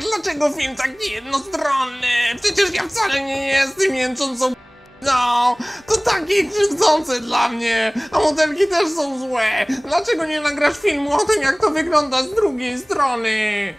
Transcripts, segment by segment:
Dlaczego film taki jednostronny? Przecież ja wcale nie jestem jęczącą no, to takie krzywdzące dla mnie, a modelki też są złe. Dlaczego nie nagrasz filmu o tym, jak to wygląda z drugiej strony?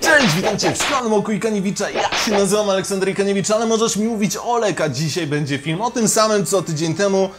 Cześć, witam Cię w Szklanym Oku i Kaniewicza. Ja się nazywam Aleksander Kaniewicz, ale możesz mi mówić Olek, a dzisiaj będzie film o tym samym co tydzień temu,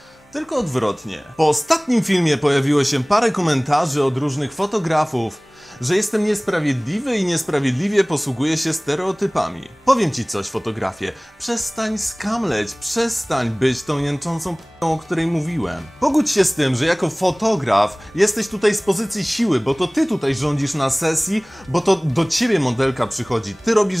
tylko odwrotnie. Po ostatnim filmie pojawiło się parę komentarzy od różnych fotografów, że jestem niesprawiedliwy i niesprawiedliwie posługuję się stereotypami. Powiem Ci coś, fotografie. Przestań skamleć, przestań być tą jęczącą p***ą, o której mówiłem. Pogódź się z tym, że jako fotograf jesteś tutaj z pozycji siły, bo to Ty tutaj rządzisz na sesji, bo to do Ciebie modelka przychodzi. Ty robisz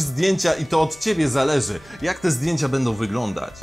zdjęcia i to od Ciebie zależy, jak te zdjęcia będą wyglądać.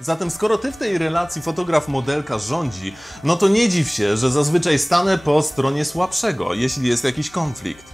Zatem skoro ty w tej relacji fotograf-modelka rządzi, no to nie dziw się, że zazwyczaj stanę po stronie słabszego, jeśli jest jakiś konflikt.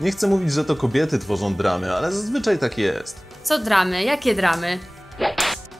Nie chcę mówić, że to kobiety tworzą dramy, ale zazwyczaj tak jest. Co dramy? Jakie dramy?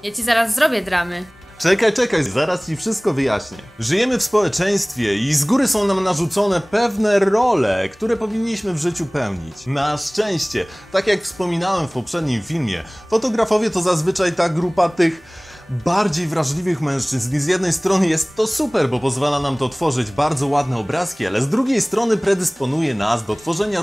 Ja ci zaraz zrobię dramy. Czekaj, czekaj, zaraz ci wszystko wyjaśnię. Żyjemy w społeczeństwie i z góry są nam narzucone pewne role, które powinniśmy w życiu pełnić. Na szczęście, tak jak wspominałem w poprzednim filmie, fotografowie to zazwyczaj ta grupa tych bardziej wrażliwych mężczyzn i z jednej strony jest to super, bo pozwala nam to tworzyć bardzo ładne obrazki, ale z drugiej strony predysponuje nas do tworzenia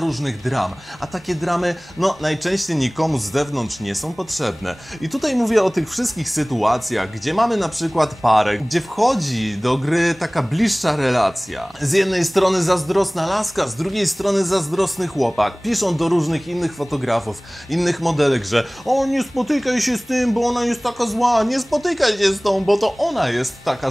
różnych dram, a takie dramy, no najczęściej nikomu z zewnątrz nie są potrzebne. I tutaj mówię o tych wszystkich sytuacjach, gdzie mamy na przykład parę, gdzie wchodzi do gry taka bliższa relacja. Z jednej strony zazdrosna laska, z drugiej strony zazdrosny chłopak. Piszą do różnych innych fotografów, innych modelek, że o nie spotykaj się z tym, bo ona jest taka zła, nie spotykaj się z tą, bo to ona jest taka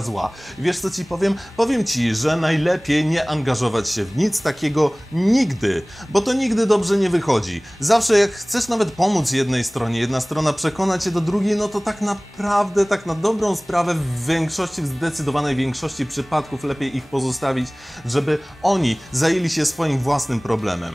zła. Wiesz co ci powiem? Powiem ci, że najlepiej nie angażować się w nic takiego nigdy, bo to nigdy dobrze nie wychodzi. Zawsze jak chcesz nawet pomóc jednej stronie, jedna strona przekona cię do drugiej, no to tak naprawdę, tak na dobrą sprawę w większości, w zdecydowanej większości przypadków lepiej ich pozostawić, żeby oni zajęli się swoim własnym problemem.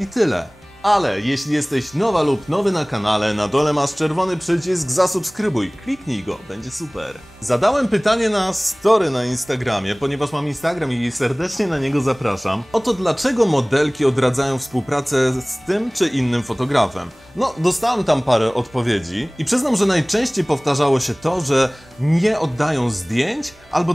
I tyle. Ale jeśli jesteś nowa lub nowy na kanale, na dole masz czerwony przycisk zasubskrybuj. Kliknij go, będzie super. Zadałem pytanie na story na Instagramie, ponieważ mam Instagram i serdecznie na niego zapraszam. Oto dlaczego modelki odradzają współpracę z tym czy innym fotografem. No, dostałem tam parę odpowiedzi i przyznam, że najczęściej powtarzało się to, że nie oddają zdjęć albo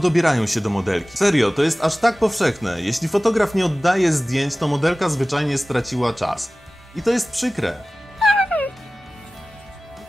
dobierają się do modelki. Serio, to jest aż tak powszechne. Jeśli fotograf nie oddaje zdjęć, to modelka zwyczajnie straciła czas. I to jest przykre.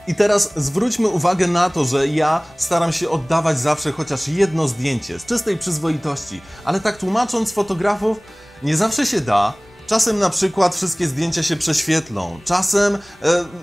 I teraz zwróćmy uwagę na to, że ja staram się oddawać zawsze chociaż jedno zdjęcie z czystej przyzwoitości, ale tak tłumacząc fotografów, nie zawsze się da. Czasem na przykład wszystkie zdjęcia się prześwietlą, czasem e,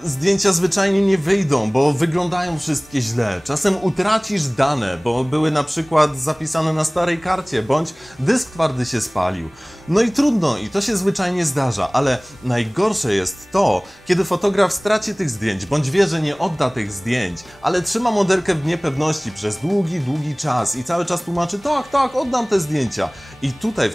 zdjęcia zwyczajnie nie wyjdą, bo wyglądają wszystkie źle. Czasem utracisz dane, bo były na przykład zapisane na starej karcie, bądź dysk twardy się spalił. No i trudno, i to się zwyczajnie zdarza, ale najgorsze jest to, kiedy fotograf straci tych zdjęć, bądź wie, że nie odda tych zdjęć, ale trzyma modelkę w niepewności przez długi, długi czas i cały czas tłumaczy, tak, tak, oddam te zdjęcia. I tutaj w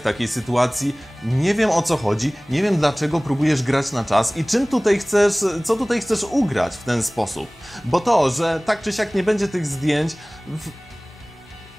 takiej sytuacji nie wiem o co chodzi, nie wiem dlaczego próbujesz grać na czas i czym tutaj chcesz, co tutaj chcesz ugrać w ten sposób. Bo to, że tak czy siak nie będzie tych zdjęć,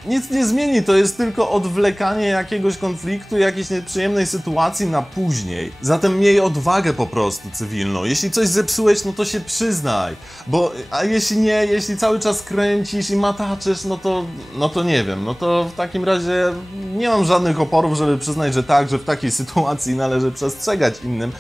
nic nie zmieni, to jest tylko odwlekanie jakiegoś konfliktu, jakiejś nieprzyjemnej sytuacji na później. Zatem miej odwagę po prostu cywilną. Jeśli coś zepsułeś, no to się przyznaj. Bo, a jeśli nie, jeśli cały czas kręcisz i mataczysz, no to, no to nie wiem, no to w takim razie nie mam żadnych oporów, żeby przyznać, że tak, że w takiej sytuacji należy przestrzegać innym,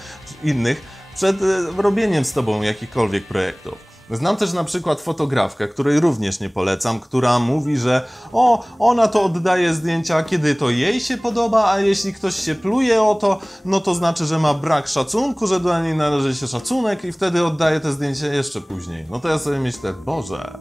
innych przed e, robieniem z tobą jakichkolwiek projektów. Znam też na przykład fotografkę, której również nie polecam, która mówi, że o, ona to oddaje zdjęcia, kiedy to jej się podoba, a jeśli ktoś się pluje o to, no to znaczy, że ma brak szacunku, że do niej należy się szacunek i wtedy oddaje te zdjęcia jeszcze później. No to ja sobie myślę, Boże,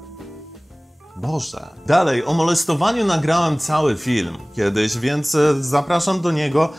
Boże. Dalej, o molestowaniu nagrałem cały film kiedyś, więc e, zapraszam do niego.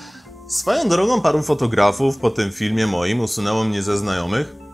Swoją drogą paru fotografów po tym filmie moim usunęło mnie ze znajomych.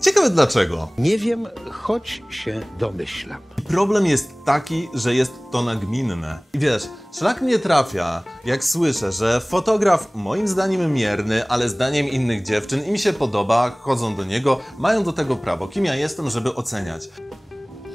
Ciekawe dlaczego. Nie wiem, choć się domyślam. Problem jest taki, że jest to nagminne. I wiesz, szlak mnie trafia, jak słyszę, że fotograf, moim zdaniem mierny, ale zdaniem innych dziewczyn, im się podoba, chodzą do niego, mają do tego prawo. Kim ja jestem, żeby oceniać?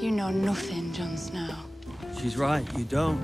You know nothing, Jon Snow. She's right, you don't.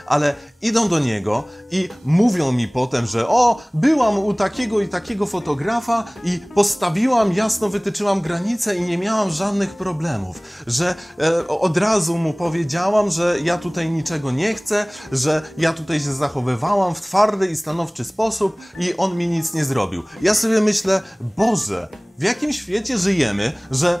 ale idą do niego i mówią mi potem, że o, byłam u takiego i takiego fotografa i postawiłam, jasno wytyczyłam granice i nie miałam żadnych problemów, że e, od razu mu powiedziałam, że ja tutaj niczego nie chcę, że ja tutaj się zachowywałam w twardy i stanowczy sposób i on mi nic nie zrobił. Ja sobie myślę, Boże, w jakim świecie żyjemy, że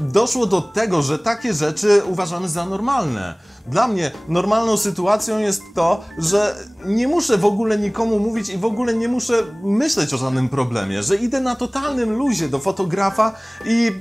doszło do tego, że takie rzeczy uważamy za normalne? Dla mnie normalną sytuacją jest to, że nie muszę w ogóle nikomu mówić i w ogóle nie muszę myśleć o żadnym problemie, że idę na totalnym luzie do fotografa i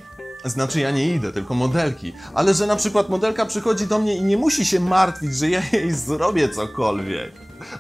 znaczy ja nie idę, tylko modelki, ale że na przykład modelka przychodzi do mnie i nie musi się martwić, że ja jej zrobię cokolwiek.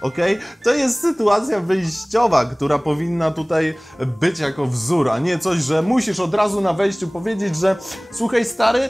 Okej? To jest sytuacja wyjściowa, która powinna tutaj być jako wzór, a nie coś, że musisz od razu na wejściu powiedzieć, że słuchaj stary,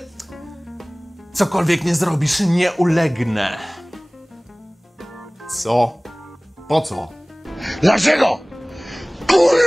cokolwiek nie zrobisz, nie ulegnę. Co? Po co? Dlaczego?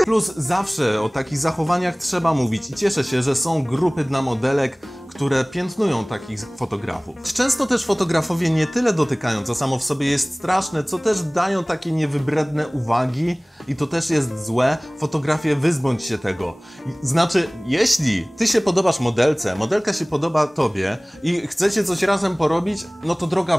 Plus zawsze o takich zachowaniach trzeba mówić i cieszę się, że są grupy dla modelek, które piętnują takich fotografów. Często też fotografowie nie tyle dotykają, co samo w sobie jest straszne, co też dają takie niewybredne uwagi i to też jest złe. Fotografie, wyzbądź się tego. Znaczy, jeśli ty się podobasz modelce, modelka się podoba tobie i chcecie coś razem porobić, no to droga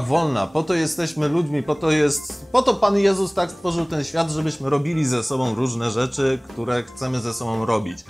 wolna. Po to jesteśmy ludźmi, po to jest, po to Pan Jezus tak stworzył ten świat, żebyśmy robili ze sobą różne rzeczy, które chcemy ze sobą robić.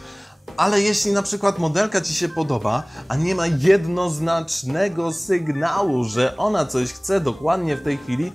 Ale jeśli na przykład modelka ci się podoba, a nie ma jednoznacznego sygnału, że ona coś chce dokładnie w tej chwili,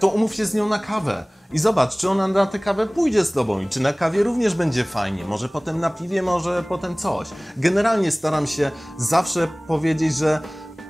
to umów się z nią na kawę. I zobacz, czy ona na tę kawę pójdzie z tobą i czy na kawie również będzie fajnie. Może potem na piwie, może potem coś. Generalnie staram się zawsze powiedzieć, że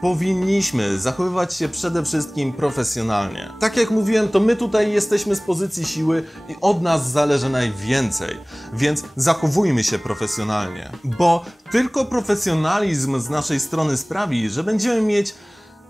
powinniśmy zachowywać się przede wszystkim profesjonalnie. Tak jak mówiłem, to my tutaj jesteśmy z pozycji siły i od nas zależy najwięcej, więc zachowujmy się profesjonalnie, bo tylko profesjonalizm z naszej strony sprawi, że będziemy mieć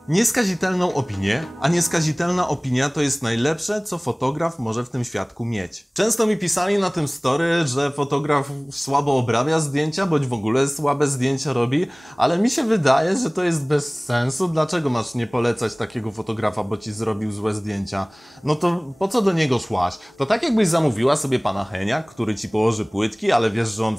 nieskazitelną opinię, a nieskazitelna opinia to jest najlepsze, co fotograf może w tym świadku mieć. Często mi pisali na tym story, że fotograf słabo obrabia zdjęcia, bądź w ogóle słabe zdjęcia robi, ale mi się wydaje, że to jest bez sensu. Dlaczego masz nie polecać takiego fotografa, bo ci zrobił złe zdjęcia? No to po co do niego szłaś? To tak jakbyś zamówiła sobie pana Henia, który ci położy płytki, ale wiesz, że on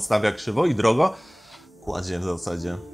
stawia krzywo i drogo, kładzie w zasadzie.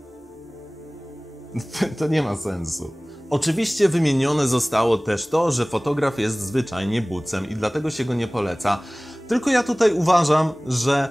To nie ma sensu. Oczywiście wymienione zostało też to, że fotograf jest zwyczajnie bucem i dlatego się go nie poleca. Tylko ja tutaj uważam, że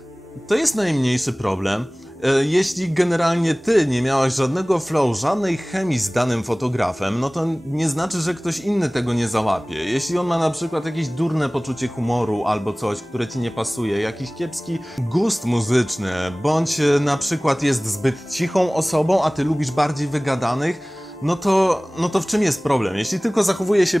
to jest najmniejszy problem. E, Jeśli generalnie ty nie miałaś żadnego flow, żadnej chemii z danym fotografem, no to nie znaczy, że ktoś inny tego nie załapie. Jeśli on ma na przykład jakieś durne poczucie humoru albo coś, które ci nie pasuje, jakiś kiepski gust muzyczny, bądź e, na przykład jest zbyt cichą osobą, a ty lubisz bardziej wygadanych, no to, no to w czym jest problem? Jeśli tylko zachowuje się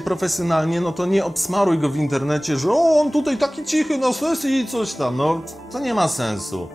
profesjonalnie, no to nie obsmaruj go w internecie, że o, on tutaj taki cichy na sesji i coś tam. No, to nie ma sensu.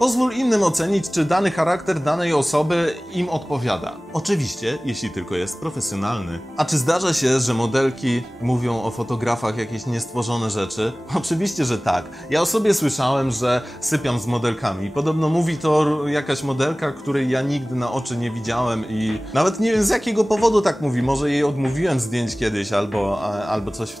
Pozwól innym ocenić, czy dany charakter danej osoby im odpowiada. Oczywiście, jeśli tylko jest profesjonalny. A czy zdarza się, że modelki mówią o fotografach jakieś niestworzone rzeczy? Oczywiście, że tak. Ja o sobie słyszałem, że sypiam z modelkami. Podobno mówi to jakaś modelka, której ja nigdy na oczy nie widziałem i nawet nie wiem z jakiego powodu tak mówi. Może jej odmówiłem zdjęć kiedyś albo, albo coś w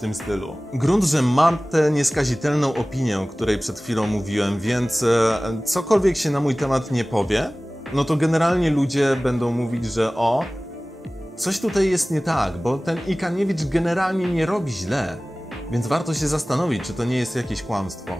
tym stylu. Grunt, że mam tę nieskazitelną opinię, o której przed chwilą mówiłem, więc e, cokolwiek się na mój temat nie powie, no to generalnie ludzie będą mówić, że o, coś tutaj jest nie tak, bo ten Ikaniewicz generalnie nie robi źle. Więc warto się zastanowić, czy to nie jest jakieś kłamstwo.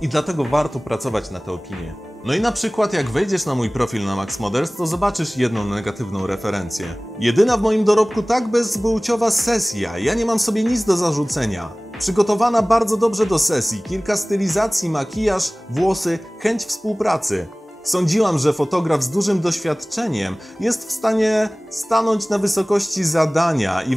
I dlatego warto pracować na tę opinię. No i na przykład jak wejdziesz na mój profil na Max Models, to zobaczysz jedną negatywną referencję. Jedyna w moim dorobku tak bezbłciowa sesja, ja nie mam sobie nic do zarzucenia. Przygotowana bardzo dobrze do sesji, kilka stylizacji, makijaż, włosy, chęć współpracy. Sądziłam, że fotograf z dużym doświadczeniem jest w stanie stanąć na wysokości zadania i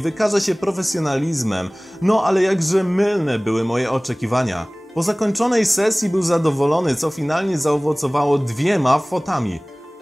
wykaże się profesjonalizmem, no ale jakże mylne były moje oczekiwania. Po zakończonej sesji był zadowolony, co finalnie zaowocowało dwiema fotami.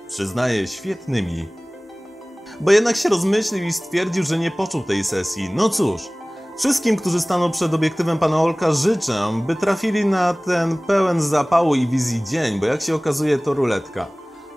Przyznaję, świetnymi. Bo jednak się rozmyślił i stwierdził, że nie poczuł tej sesji. No cóż, wszystkim, którzy staną przed obiektywem pana Olka, życzę, by trafili na ten pełen zapału i wizji dzień, bo jak się okazuje, to ruletka.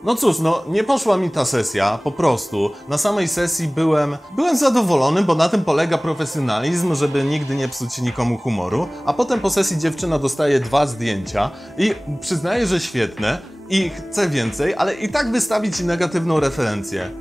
No cóż, no nie poszła mi ta sesja, po prostu. Na samej sesji byłem, byłem zadowolony, bo na tym polega profesjonalizm, żeby nigdy nie psuć nikomu humoru. A potem po sesji dziewczyna dostaje dwa zdjęcia i przyznaje, że świetne i chce więcej, ale i tak wystawi ci negatywną referencję.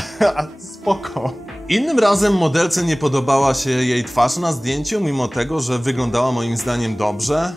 Spoko. Innym razem modelce nie podobała się jej twarz na zdjęciu, mimo tego, że wyglądała moim zdaniem dobrze.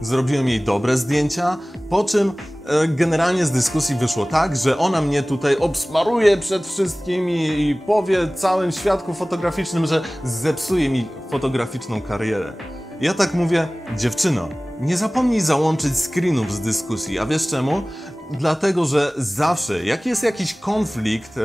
Zrobiłem jej dobre zdjęcia, po czym e, generalnie z dyskusji wyszło tak, że ona mnie tutaj obsmaruje przed wszystkimi i powie całym świadku fotograficznym, że zepsuje mi fotograficzną karierę. Ja tak mówię, dziewczyno, nie zapomnij załączyć screenów z dyskusji, a wiesz czemu? Dlatego, że zawsze, jak jest jakiś konflikt e,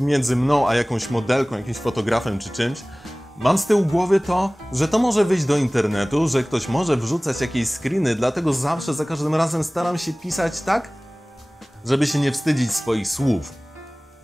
między mną a jakąś modelką, jakimś fotografem czy czymś, mam z tyłu głowy to, że to może wyjść do internetu, że ktoś może wrzucać jakieś screeny, dlatego zawsze, za każdym razem staram się pisać tak, żeby się nie wstydzić swoich słów.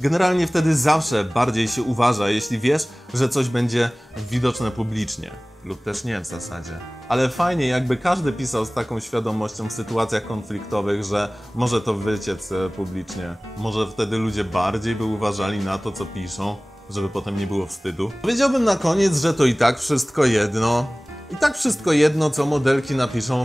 Generalnie wtedy zawsze bardziej się uważa, jeśli wiesz, że coś będzie widoczne publicznie. Lub też nie w zasadzie. Ale fajnie, jakby każdy pisał z taką świadomością w sytuacjach konfliktowych, że może to wyciec e, publicznie. Może wtedy ludzie bardziej by uważali na to, co piszą, żeby potem nie było wstydu. Powiedziałbym na koniec, że to i tak wszystko jedno. I tak wszystko jedno, co modelki napiszą o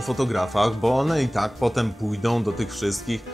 fotografach, bo one i tak potem pójdą do tych wszystkich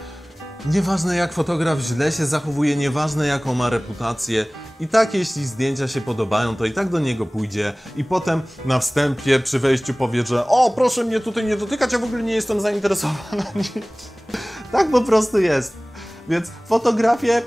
Nieważne jak fotograf źle się zachowuje, nieważne jaką ma reputację, i tak jeśli zdjęcia się podobają, to i tak do niego pójdzie i potem na wstępie przy wejściu powie, że o proszę mnie tutaj nie dotykać, ja w ogóle nie jestem zainteresowana nim. Tak po prostu jest. Więc fotografię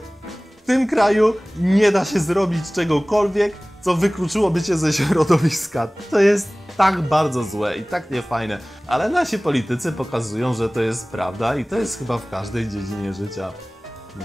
w tym kraju nie da się zrobić czegokolwiek, co wykluczyłoby cię ze środowiska. To jest tak bardzo złe i tak niefajne. Ale nasi politycy pokazują, że to jest prawda i to jest chyba w każdej dziedzinie życia.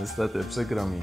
Niestety, przykro mi.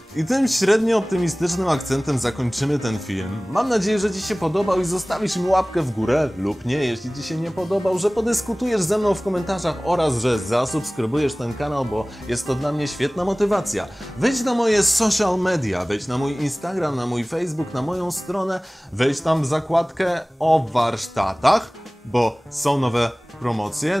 I tym średnio optymistycznym akcentem zakończymy ten film. Mam nadzieję, że Ci się podobał i zostawisz mi łapkę w górę lub nie, jeśli Ci się nie podobał, że podyskutujesz ze mną w komentarzach oraz, że zasubskrybujesz ten kanał, bo jest to dla mnie świetna motywacja. Wejdź na moje social media, wejdź na mój Instagram, na mój Facebook, na moją stronę, wejdź tam w zakładkę o warsztatach, bo są nowe promocje,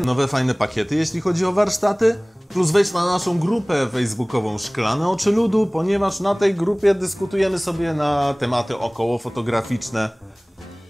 nowe fajne pakiety, jeśli chodzi o warsztaty. Plus wejdź na naszą grupę facebookową Szklane Oczy Ludu, ponieważ na tej grupie dyskutujemy sobie na tematy około fotograficzne.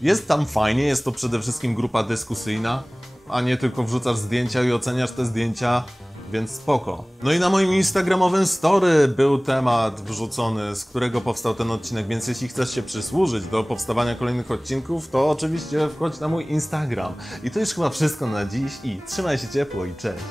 Jest tam fajnie, jest to przede wszystkim grupa dyskusyjna, a nie tylko wrzucasz zdjęcia i oceniasz te zdjęcia, więc spoko. No i na moim instagramowym story był temat wrzucony, z którego powstał ten odcinek, więc jeśli chcesz się przysłużyć do powstawania kolejnych odcinków, to oczywiście wchodź na mój Instagram. I to już chyba wszystko na dziś i trzymaj się ciepło i cześć.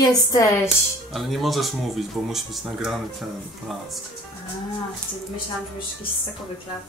Jesteś. Ale nie możesz mówić, bo musi być nagrany ten plask. A, ty myślałam, że masz jakiś sokowy klap.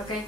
Okej.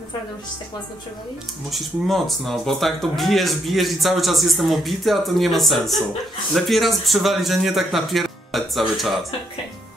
Naprawdę musisz tak mocno przewalić? Musisz mi mocno, bo tak to bijesz, bijesz i cały czas jestem obity, a to nie ma sensu. Lepiej raz przywalić, a nie tak napierdać cały czas. Okej.